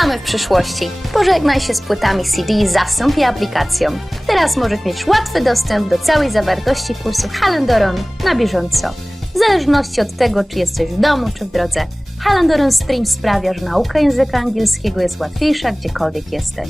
Witamy w przyszłości. Pożegnaj się z płytami CD zastąp je aplikacją. Teraz możesz mieć łatwy dostęp do całej zawartości kursu Halendoron na bieżąco. W zależności od tego, czy jesteś w domu, czy w drodze. Halendoron Stream sprawia, że nauka języka angielskiego jest łatwiejsza gdziekolwiek jesteś.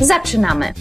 Zaczynamy!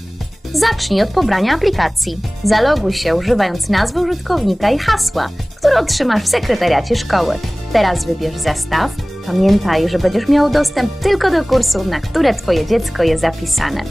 Zacznij od pobrania aplikacji. Zaloguj się używając nazwy użytkownika i hasła, które otrzymasz w sekretariacie szkoły. Teraz wybierz zestaw. Pamiętaj, że będziesz miał dostęp tylko do kursów, na które Twoje dziecko jest zapisane.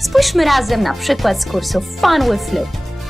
Spójrzmy razem na przykład z kursu Fun with Loop.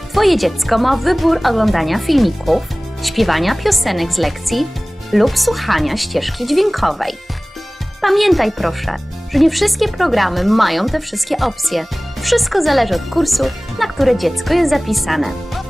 Twoje dziecko ma wybór oglądania filmików, śpiewania piosenek z lekcji lub słuchania ścieżki dźwiękowej. Pamiętaj proszę, że nie wszystkie programy mają te wszystkie opcje. Wszystko zależy od kursu, na które dziecko jest zapisane.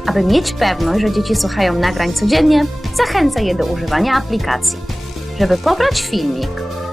Aby mieć pewność, że dzieci słuchają nagrań codziennie, zachęcaj je do używania aplikacji. Żeby pobrać filmik,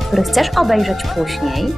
który chcesz obejrzeć później,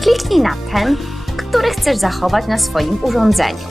kliknij na ten, który chcesz zachować na swoim urządzeniu.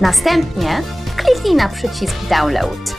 Następnie kliknij na przycisk Download.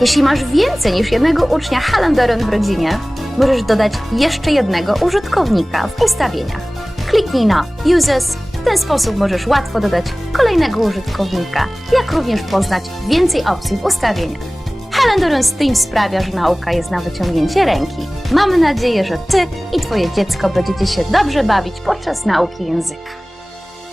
Jeśli masz więcej niż jednego ucznia Halendoron w rodzinie, możesz dodać jeszcze jednego użytkownika w ustawieniach. Kliknij na Users. W ten sposób możesz łatwo dodać kolejnego użytkownika, jak również poznać więcej opcji w ustawieniach. Halendoron Stream sprawia, że nauka jest na wyciągnięcie ręki. Mamy nadzieję, że Ty i Twoje dziecko będziecie się dobrze bawić podczas nauki języka.